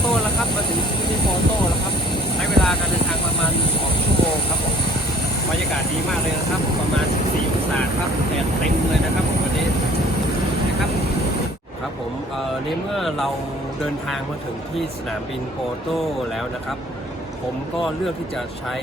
โต้แล้วครับมาถึงที่ปอโต้แล้วครับใช้เวลาการเดินทางประมาณ 2 ชั่วโมงครับผมบรรยากาศดีมากเลยนะครับ ประมาณ 14องศาครับแดดเต็มเลยนะครับผมวันนี้นะครับครับผมเอ่อในเมื่อเราเดินทางมาถึงที่สนามบินโปโต้แล้วนะครับ ผมก็เลือกที่จะใช้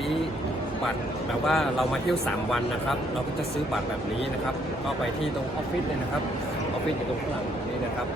บัตรแบบว่าเรามาเที่ยว 3 วันนะครับ เราก็จะซื้อบัตรแบบนี้นะครับ ก็ไปที่ตรงออฟฟิศเลยนะครับออฟฟิศอยู่ตรงข้างหลังนี้นะครับ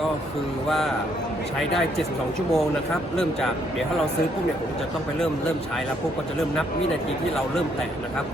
ก็คือว่าใช้ได้ 72 ชั่วโมงนะครับ เริ่มจากเดี๋ยวถ้าเราซื้อปุ๊บเนี่ยผมจะต้องไปเริ่มเริ่มใช้แล้วพวกก็จะเริ่มนับวินาทีที่เราเริ่มแตะนะครับ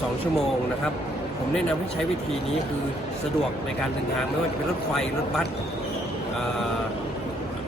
72 ชั่วโมงนะครับ ผมแนะนำให้ใช้วิธีนี้คือสะดวกในการเดินทางไม่ว่าจะเป็นรถไฟรถบัส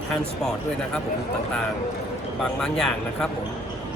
ทานสปอร์ตด้วยนะครับ ผมต่างๆ บางบางอย่างนะครับผม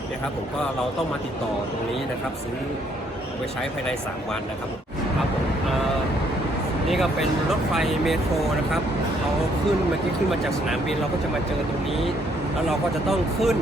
เนี่ยครับผมก็เราต้องมาติดต่อตรงนี้นะครับ ซื้อไปใช้ภายใน 3 วันนะครับครับผมนี่ก็เป็นรถไฟเมโทรนะครับ ขึ้นเมื่อกี้ขึ้นมาจากสนามบินเราก็จะมาเจอตรงนี้ แล้วเราก็จะต้องขึ้น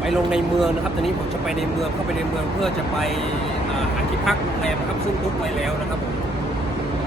ไปลงในเมืองนะครับตอนนี้ผมจะไปในเมืองเข้าไปในเมืองเพื่อจะไปอาหาที่พักโรงแรมนะครับซึ่งบุ๊กไว้แล้วนะครับผม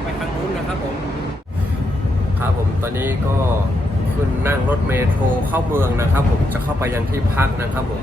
ไปทางนู้นนะครับผมครับผมตอนนี้ก็ขึ้นนั่งรถเมโทรเข้าเมืองนะครับ ผมจะเข้าไปยังที่พักนะครับผม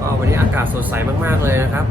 ก็วันนี้อากาศสดใสมากๆเลยนะครับ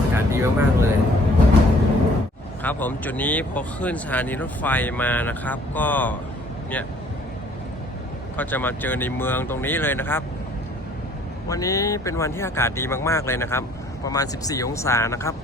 อากาศดีมากๆเลย ครับผมจุดนี้พอขึ้นสถานีรถไฟมานะครับ ก็เนี่ยก็จะมาเจอในเมืองตรงนี้เลยนะครับ วันนี้เป็นวันที่อากาศดีมากๆเลยนะครับ ประมาณ 14 องศานะครับ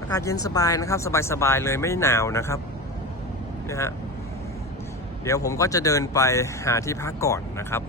อากาศเย็นสบายนะครับ สบายๆเลยไม่หนาวนะครับนะฮะเดี๋ยวผมก็จะเดินไปหาที่พักก่อนนะครับ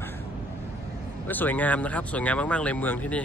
ก็สวยงามนะครับ สวยงามมากๆเลยเมืองที่นี่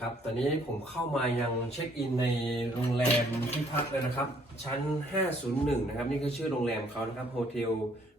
ครับ ตอนนี้ผมเข้ามายังเช็คอินในโรงแรมที่พักเลยนะครับ ชั้น 501 นะครับ นี่คือชื่อโรงแรมเขานะครับโฮเทล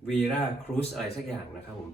วีราครูซอะไรสักอย่างนะครับผม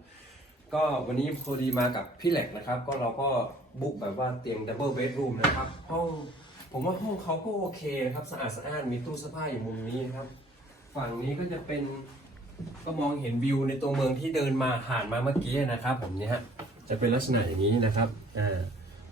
ก็วันนี้พอดีมากับพี่แหลกนะครับ ก็เราก็บุ๊กแบบว่าเตียงดับเบิลเบดรูมนะครับ ห้อง ผมว่าห้องเขาก็โอเคนะครับ สะอาดสะอ้าน มีตู้เสื้อผ้าอยู่มุมนี้นะครับ ฝั่งนี้ก็จะเป็น ก็มองเห็นวิวในตัวเมืองที่เดินมาผ่านมาเมื่อกี้นะครับ ผมเนี่ยฮะ จะเป็นลักษณะอย่างนี้นะครับ อ่า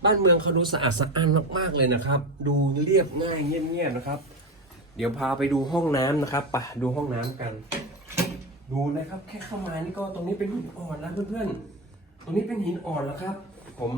บ้านเมืองเขาดูสะอาดสะอ้านมากๆเลยนะครับ ดูเรียบง่ายเงียบๆนะครับ เดี๋ยวพาไปดูห้องน้ำนะครับไปดูห้องน้ำกัน ดูนะครับ แค่เข้ามานี่ก็ตรงนี้เป็นหินอ่อนแล้วเพื่อนๆ ตรงนี้เป็นหินอ่อนแล้วครับ ผม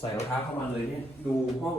ใส่รองเท้าเข้ามาเลยเนี่ยดูห้อง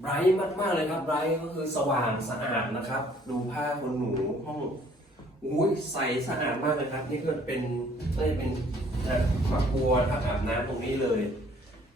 ไบรท์มากๆเลยครับไบรท์ก็คือสว่างสะอาดนะครับ ดูผ้าขนหนูห้องอุ้ยใสสะอาดมากเลยครับ นี่ก็เป็นน่าจะเป็นนะฝักบัวนะครับอาบน้ำตรงนี้เลย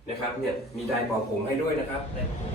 นะครับเนี่ยมีไดร์เป่าผมให้ด้วยนะครับไดร์เป่าผม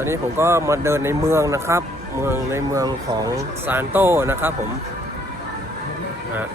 ตอนนี้ผมก็มาเดินในเมืองนะครับ เมืองในเมืองของซานโตนะครับผมนะ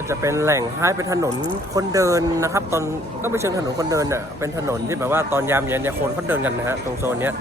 ก็จะเป็นแหล่งคล้เป็นถนนคนเดินนะครับ ตอนก็ไม่เชิงถนนคนเดินอะเป็นถนนที่แบบว่าตอนยามเย็นเนี่ยคนเขาเดินกันนะฮะตรงโซนเนี้ย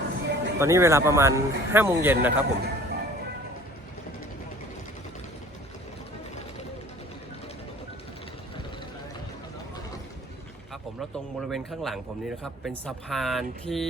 ตอนนี้เวลาประมาณ5โมงเย็นนะครับผมครับผมแล้วตรงบริเวณข้างหลังผมนี้นะครับ เป็นสะพานที่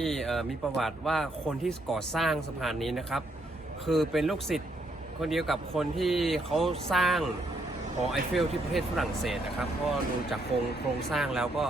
มีประวัติว่าคนที่ก่อสร้างสะพานนี้นะครับ คือเป็นลูกศิษย์คนเดียวกับคนที่เขาสร้าง อไอเฟลที่ประเทศฝรั่งเศสนะครับก็ดูจากโครงโครงสร้างแล้วก็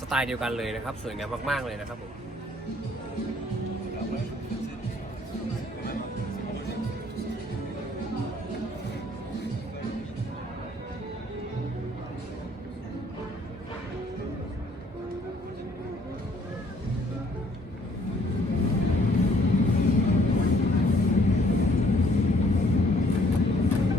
สไตล์เดียวกันเลยนะครับ สวยงามมากๆเลยนะครับผม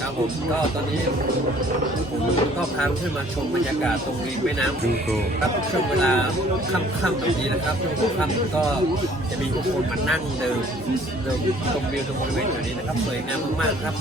ครับผมก็ตอนนี้ผมก็พาเพื่อนมาชมบรรยากาศตรงริมแม่น้ำครับช่วงเวลาค่ำๆแบบนี้นะครับช่วงค่ำก็จะมีคนมานั่งเดินเดินชมวิวชมงบริเวณแถวนี้นะครับสวยงามมากๆครับ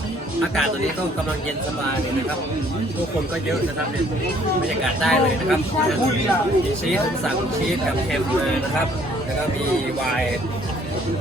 อากาศตอนนี้ก็กำลังเย็นสบายเลยนะครับทุกคนก็เยอะนะครับเนี่ยบรรยากาศได้เลยนะครับมีชีสสั่งชีสกับแฮมมานะครับ แล้วก็มีไวน์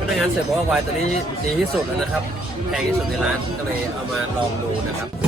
พนักงานเสิร์ฟบอกว่าไวน์ตัวนี้ดีที่สุดแล้วนะครับแพงที่สุดในร้านก็เลยเอามาลองดูนะครับครับ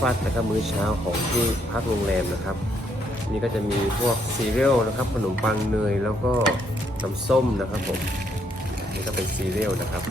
ฟาสต์นะครับมื้อเช้าของที่พักโรงแรมนะครับ นี่ก็จะมีพวกซีเรียลนะครับ ขนมปังเนยแล้วก็น้ำส้มนะครับผมนี่ก็เป็นซีเรียลนะครับ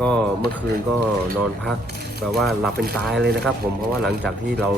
ก็เมื่อคืนก็นอนพักแปลว่าหลับเป็นตายเลยนะครับ ผมเพราะว่าหลังจากที่เรา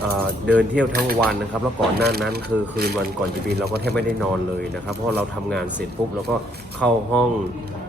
เอ่อเดินเที่ยวทั้งวันนะครับ แล้วก่อนหน้านั้นคือคืนวันก่อนจะบินเราก็แทบไม่ได้นอนเลยนะครับ เพราะเราทำงานเสร็จปุ๊บเราก็เข้าห้อง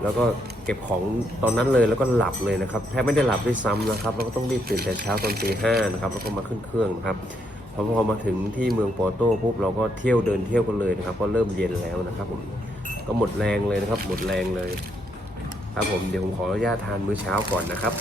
แล้วก็ เก็บของตอนนั้นเลยแล้วก็หลับเลยนะครับแทบไม่ได้หลับด้วยซ้ำนะครับแล้วก็ต้องรีบตื่นแต่เช้าตอนตีห้านะครับแล้วก็มาขึ้นเครื่องนะครับพอพอมาถึงที่เมืองปอโต้ปุ๊บเราก็เที่ยวเดินเที่ยวกันเลยนะครับ ก็เริ่มเย็นแล้วนะครับผมก็หมดแรงเลยนะครับ หมดแรงเลย ครับผมเดี๋ยวผมขออนุญาตทานมื้อเช้าก่อนนะครับ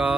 ก็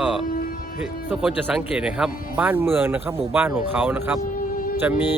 ทุกคนจะสังเกตนะครับ บ้านเมืองนะครับ หมู่บ้านของเขานะครับ จะมี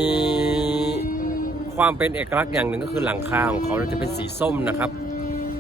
ความเป็นเอกลักษณ์อย่างหนึ่งก็คือหลังคาของเขาจะเป็นสีส้มนะครับ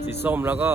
สีส้มแล้วก็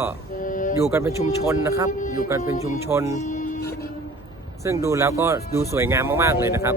อยู่กันเป็นชุมชนนะครับ อยู่กันเป็นชุมชน ซึ่งดูแล้วก็ดูสวยงามมากๆเลยนะครับ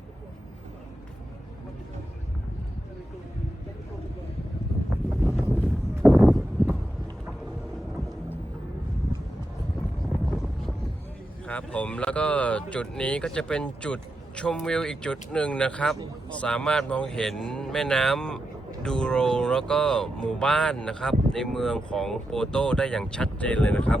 ครับผมแล้วก็จุดนี้ก็จะเป็นจุดชมวิวอีกจุดหนึ่งนะครับ สามารถมองเห็นแม่น้ำดูโรแล้วก็หมู่บ้านนะครับ ในเมืองของโปโตได้อย่างชัดเจนเลยนะครับ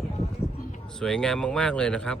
สวยงามมากๆเลยนะครับ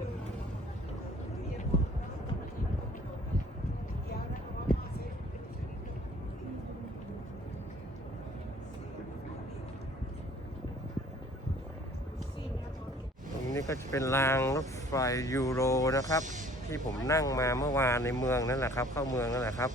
ตรงนี้ก็จะเป็นรางรถไฟ ยูโรนะครับ ที่ผมนั่งมาเมื่อวานในเมืองนั่นแหละครับ เข้าเมืองนั่นแหละครับ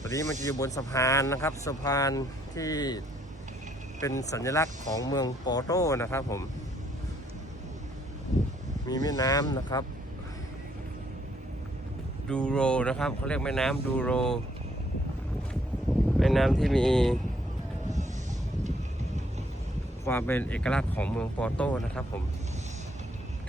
ตอนนี้มันจะอยู่บนสะพานนะครับ สะพานที่เป็นสัญลักษณ์ของเมืองโปโตนะครับผม มีแม่น้ำนะครับ ดูโรนะครับเขาเรียกแม่น้ำดูโร แม่น้ำที่มีความเป็นเอกลักษณ์ของเมืองโปโตนะครับผม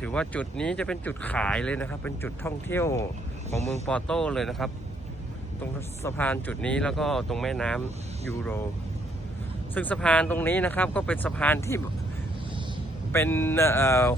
ถือว่าจุดนี้จะเป็นจุดขายเลยนะครับ เป็นจุดท่องเที่ยวของเมืองปอโต้เลยนะครับ ตรงสะพานจุดนี้แล้วก็ตรงแม่น้ำยูโร ซึ่งสะพานตรงนี้นะครับก็เป็นสะพานที่เป็น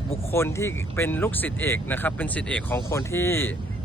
บุคคลที่เป็นลูกศิษย์เอกนะครับ เป็นศิษย์เอกของคนที่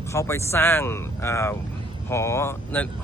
เขาไปสร้างอหอ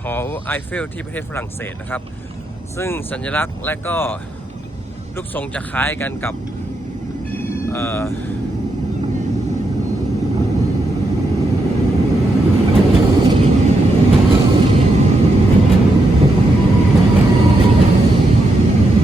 หอไอเฟลที่ประเทศฝรั่งเศสนะครับ ซึ่งสัญลักษณ์และก็รูปทรงจะคล้ายกันกับเอ่อ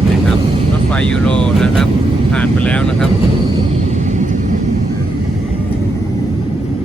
นี่ครับรถไฟยูโรนะครับ ผ่านไปแล้วนะครับ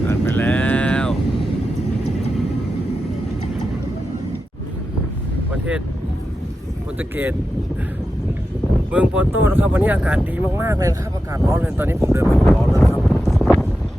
ผ่านไปแล้ว ประเทศ โปรตุเกสเมืองโปโตนะครับวันนี้อากาศดีมากๆเลยนะครับอากาศร้อนเลยตอนนี้ผมเดินมาร้อนแล้วครับ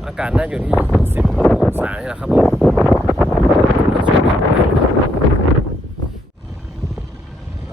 อากาศน่าอยู่ที่ 10องศานี่แหละครับผม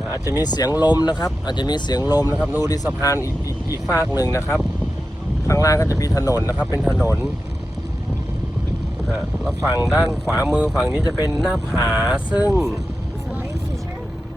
อาจจะมีเสียงลมนะครับ อาจจะมีเสียงลมนะครับดูที่สะพานอีกอีกอีกฝากหนึ่งนะครับ ข้างล่างก็จะมีถนนนะครับ เป็นถนนแล้วฝั่งด้านขวามือฝั่งนี้จะเป็นหน้าผาซึ่ง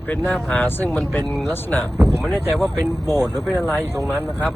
เป็นหน้าผาซึ่งมันเป็นลักษณะ ผมไม่แน่ใจว่าเป็นโบสถ์หรือเป็นอะไรตรงนั้นนะครับ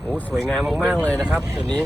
โอ้สวยงามมากๆเลยนะครับจุดนี้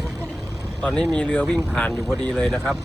ตอนนี้มีเรือวิ่งผ่านอยู่พอดีเลยนะครับ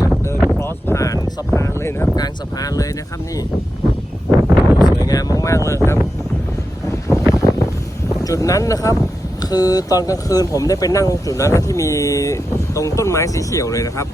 จะเดินครอสผ่านสะพานเลยนะครับกลางสะพานเลยนะครับนี่สวยงามมากๆเลยครับ จุดนั้นนะครับ คือตอนกลางคืนผมได้ไปนั่งตรงจุดนั้นนะที่มีตรงต้นไม้สีเขียวเลยนะครับ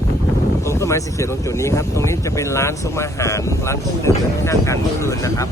รงต้นไม้สีเขียวตรงจุดนี้ครับ ตรงนี้จะเป็นร้านซุ้มอาหาร ร้านเครื่องดื่มที่นั่งกันเมื่อคืนนะครับ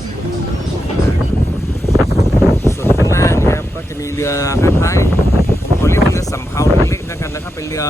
ส่วนข้างล่างนี่ยครับก็จะมีเรือคล้ายๆผมขอเรียกว่าเรือสำเภาเล็กๆแล้วกันนะครับ เป็นเรือ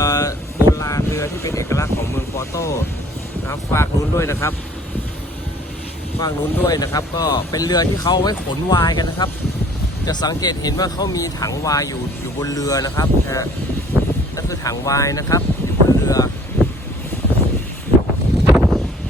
โบราณเรือที่เป็นเอกลักษณ์ของเมืองปอโต้นะครับฝากนู้นด้วยนะครับฝากนู้นด้วยนะครับ ก็เป็นเรือที่เขาไว้ขนวายกันนะครับ จะสังเกตเห็นว่าเขามีถังวายอยู่อยู่บนเรือนะครับนะนั่นคือถังวายนะครับอยู่บนเรือ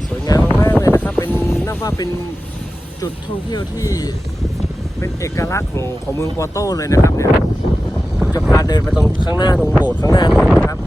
สวยงามมากๆเลยนะครับ เป็นนั บว่าเป็นจุดท่องเที่ยวที่เป็นเอกลักษณ์ของของเมืองปอโต้เลยนะครับเนี่ยผมจะพาเดินไปตรงข้างหน้าตรงโบสถ์ข้างหน้านู้นะครับ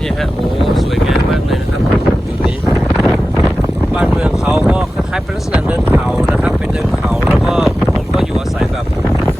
นี่ฮะโอ้สวยงามมากเลยนะครับจุดนี้ บ้านเมืองเขาก็คล้ายๆเป็นลักษณะเนินเขานะครับ เป็นเนินเขาแล้วก็คนก็อยู่อาศัยแบบ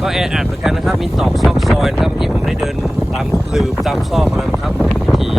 ก็แออัดเหมือนกันนะครับ มีตอกซอกซอยนะครับที่ผมได้เดินตามหลืบตามซอกมานะครับเป็นพิธี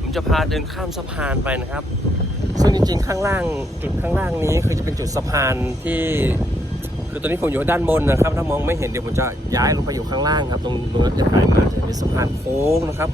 ผมจะพาเดินข้ามสะพานไปนะครับ ซึ่งจริงๆข้างล่างจุดข้างล่างนี้คือจะเป็นจุดสะพานที่ คือตอนนี้ผมอยู่ด้านบนนะครับ ถ้ามองไม่เห็นเดี๋ยวผมจะย้ายลงไปอยู่ข้างล่างครับ ตรงตรงนั้นจะถ่ายมาจะเป็นสะพานโค้งนะครับ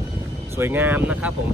สวยงามนะครับ ผม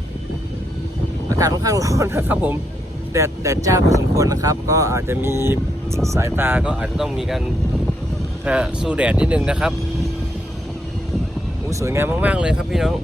อากาศค่อนข้างร้อนนะครับ ผมแดดแดดจ้าพอสมควรนะครับ ก็อาจจะมีสายตาก็อาจจะต้องมีการสู้แดดนิดนึงนะครับโอ้สวยงามมากๆเลยครับพี่น้อง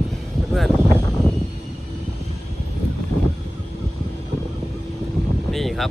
เพื่อนๆนี่ ครับ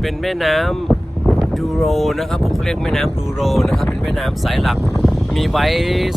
เป็นแม่น้ำดูโรนะครับผมเขาเรียกแม่น้ำดูโรนะครับ เป็นแม่น้ำสายหลัก มีไว้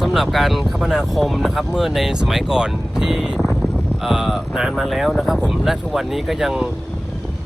สำหรับการคมนาคมนะครับ เมื่อในสมัยก่อนที่นานมาแล้วนะครับ ผมและทุกวันนี้ก็ยัง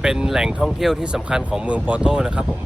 เป็นแหล่งท่องเที่ยวที่สำคัญของเมืองปอโตนะครับผม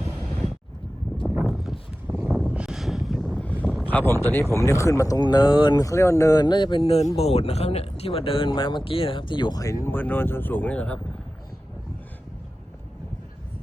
ครับผมตอนนี้ผมเนี่ยขึ้นมาตรงเนินเขาเรียกว่าเนินน่าจะเป็นเนินโบสถ์นะครับเนี่ยที่มาเดินมาเมื่อกี้นะครับ ที่อยู่เห็นบนเนินสูงๆนี่นะครับ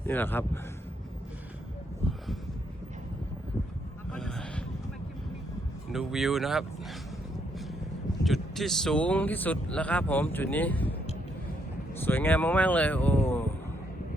นี่แหละครับดูวิวนะครับ จุดที่สูงที่สุดแล้วครับผมจุดนี้ สวยงามมาก ๆ เลย โอ้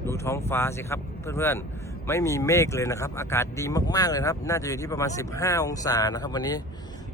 ดูท้องฟ้าสิครับ เพื่อนๆ ไม่มีเมฆเลยนะครับ อากาศดีมาก ๆ เลยครับ น่าจะอยู่ที่ประมาณ 15 องศานะครับ วันนี้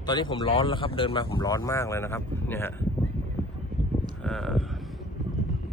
ตอนนี้ผมร้อนแล้วครับ เดินมาผมร้อนมากเลยนะครับ เนี่ยฮะ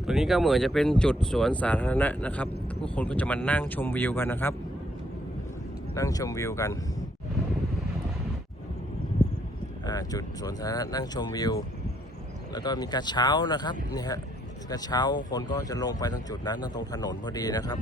ตัวนี้ก็เหมือนจะเป็นจุดสวนสาธารณะนะครับ ผู้คนก็จะมานั่งชมวิวกันนะครับ นั่งชมวิวกันจุดสวนสาธารณะนั่งชมวิว แล้วก็มีกระเช้านะครับนี่ฮะกระเช้าคนก็จะลงไปตรงจุดนั้นตรงถนนพอดีนะครับ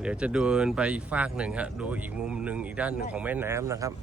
เดี๋ยวจะเดินไปอีกฟากหนึ่งฮะดูอีกมุมหนึ่งอีกด้านหนึ่งของแม่น้ำนะครับ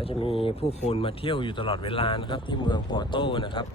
ก็จะมี ผู้คนมาเที่ยวอยู่ตลอดเวลานะครับ ที่เมืองปอร์โตนะครับ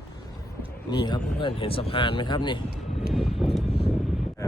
นี่ครับเพื่อนเห็นสะพานไหมครับนี่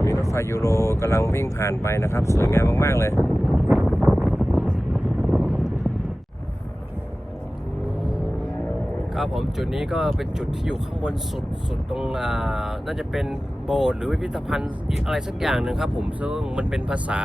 มีรถไฟยูโรกำลังวิ่งผ่านไปนะครับ สวยงามมาก ๆ เลยครับผมจุดนี้ก็เป็นจุดที่อยู่ข้างบนสุดสุดตรงอ่าน่าจะเป็นโบสถ์หรือพิพิธภัณฑ์อีกอะไรสักอย่างหนึ่งครับผมซึ่งมันเป็นภาษา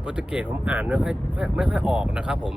โปรตุเกสผมอ่านไม่ค่อยไม่ค่อยออกนะครับผม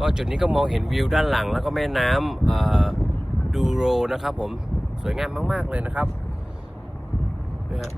ก็จุดนี้ก็มองเห็นวิวด้านหลัง แล้วก็แม่น้ำดูโรนะครับผมสวยงามมาก ๆ เลยนะครับนะฮะ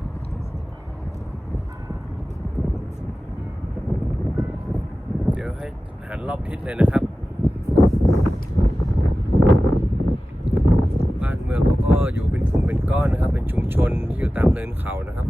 เดี๋ยวให้หันรอบทิศเลยนะครับ บ้านเมืองเขาก็อยู่เป็นกลุ่มเป็นก้อนนะครับ เป็นชุมชนที่อยู่ตามเนินเขานะครับ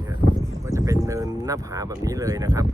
เนี่ยก็จะเป็ นเนินหน้าผาแบบนี้เลยนะครับ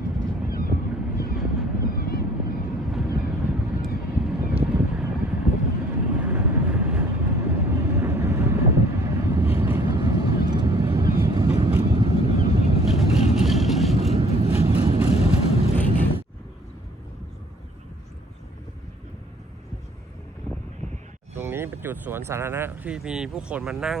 ตรงนี้เป็นจุดสวนสาธารณะที่มีผู้คนมานั่ง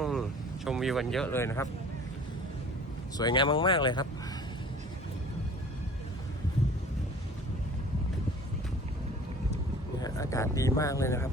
ชมวิวกันเยอะเลยนะครับ สวยงามมาก ๆ เลยครับนี่ฮะอากาศดีมากเลยนะครับ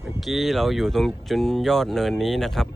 เมื่อกี้เราอยู่ตรงจุนยอดเนินนี้นะครับ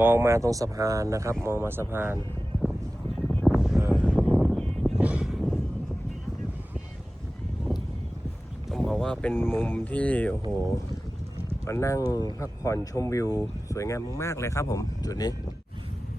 มองมาตรงสะพานนะครับ มองมาสะพาน เออต้องบอกว่า เป็นมุมที่โอ้โหมานั่งพักผ่อนชมวิวสวยงามมากๆเลยครับผมจุดนี้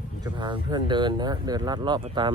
ผมจะพาเพื่อนเดินนะเดินลัดเลาะไปตาม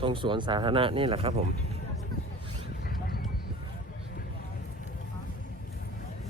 ตรงสวนสาธารณะนี่แหละครับผม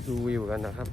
ดูวิวกันนะครับ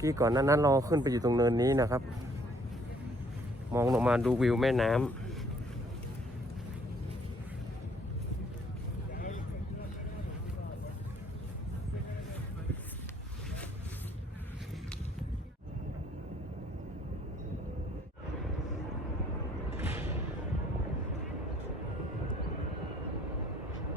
ที่ก่อนนั้นนั้นเราขึ้นไปอยู่ตรงเนินนี้นะครับ มองลงมาดูวิวแม่น้ำ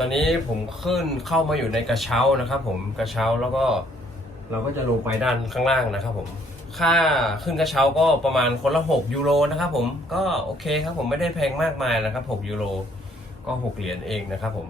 ตอนนี้ผมขึ้นเข้ามาอยู่ในกระเช้านะครับ ผมกระเช้าแล้วก็เราก็จะลงไปด้านข้างล่างนะครับ ผม ค่าขึ้นกระเช้าก็ประมาณคนละ 6 ยูโรนะครับ ผมก็โอเคครับ ผมไม่ได้แพงมากมายนะครับ 6 ยูโรก็ 6 เหรียญเองนะครับ ผม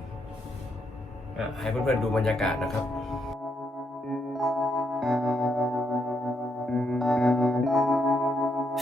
อะให้เพื่อนๆดูบรรยากาศนะครับ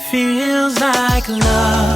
Feels like love.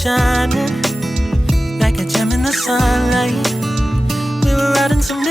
shining like a gem in the sunlight. We were out in some